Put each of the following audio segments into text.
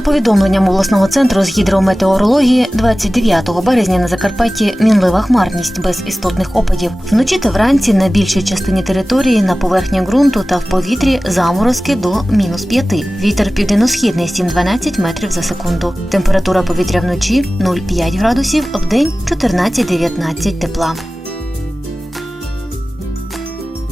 повідомленням обласного центру з гідрометеорології, 29 березня на Закарпатті мінлива хмарність без істотних опадів. Вночі та вранці на більшій частині території на поверхні ґрунту та в повітрі заморозки до мінус 5. Вітер південно-східний 7-12 метрів за секунду. Температура повітря вночі 0,5 градусів, вдень 14-19 тепла.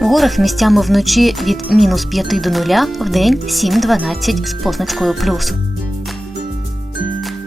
В горах місцями вночі від мінус 5 до 0, в день 7-12 з позначкою плюс.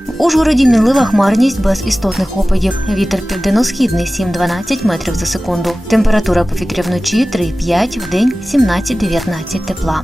В Ужгороді мінлива хмарність без істотних опадів. Вітер південно-східний 7-12 метрів за секунду. Температура повітря вночі 3-5, в день 17-19 тепла.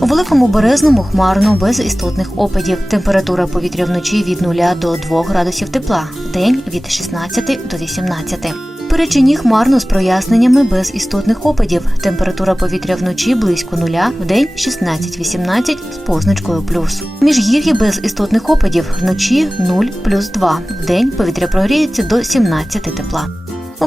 У великому березному хмарно без істотних опадів. Температура повітря вночі від 0 до 2 градусів тепла, вдень від 16 до 18. Перечині хмарно з проясненнями без істотних опадів. Температура повітря вночі близько нуля, вдень 16-18 з позначкою плюс. Міжгір'ї без істотних опадів вночі 0 плюс 2. Вдень повітря прогріється до 17 тепла. У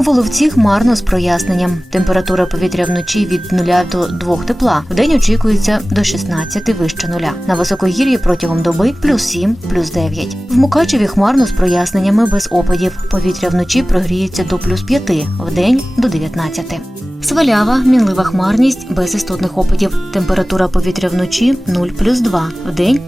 Воловці хмарно з проясненням. Температура повітря вночі від 0 до 2 тепла. Вдень очікується до 16 вище нуля. На високогір'ї протягом доби плюс 7, плюс 9. В Мукачеві хмарно з проясненнями без опадів. Повітря вночі прогріється до плюс 5, вдень до 19. Свалява, мінлива хмарність без істотних опадів. Температура повітря вночі 0 плюс 2, вдень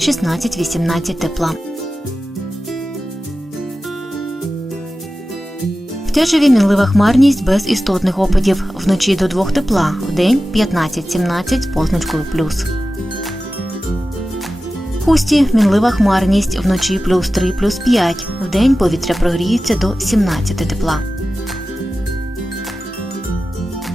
16-18 тепла. В Тячеві мінлива хмарність без істотних опадів. Вночі до 2 тепла, вдень 15-17 з позначкою плюс. Хусті мінлива хмарність вночі плюс 3 плюс 5. Вдень повітря прогріється до 17 тепла.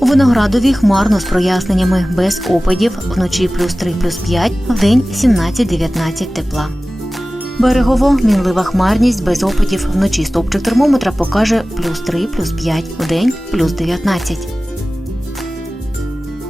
У Виноградові хмарно з проясненнями без опадів. Вночі плюс 3 плюс 5, вдень 17-19 тепла. Берегово мінлива хмарність без опадів. Вночі стовпчик термометра покаже плюс 3, плюс 5, вдень плюс 19.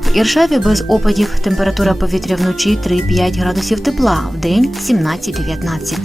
В Іршаві без опадів. Температура повітря вночі 3-5 градусів тепла, вдень 17-19.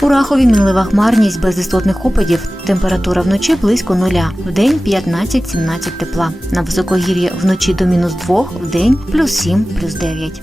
У Рахові мінлива хмарність без істотних опадів. Температура вночі близько нуля, вдень 15-17 тепла. На високогір'ї вночі до мінус 2, вдень плюс 7, плюс 9.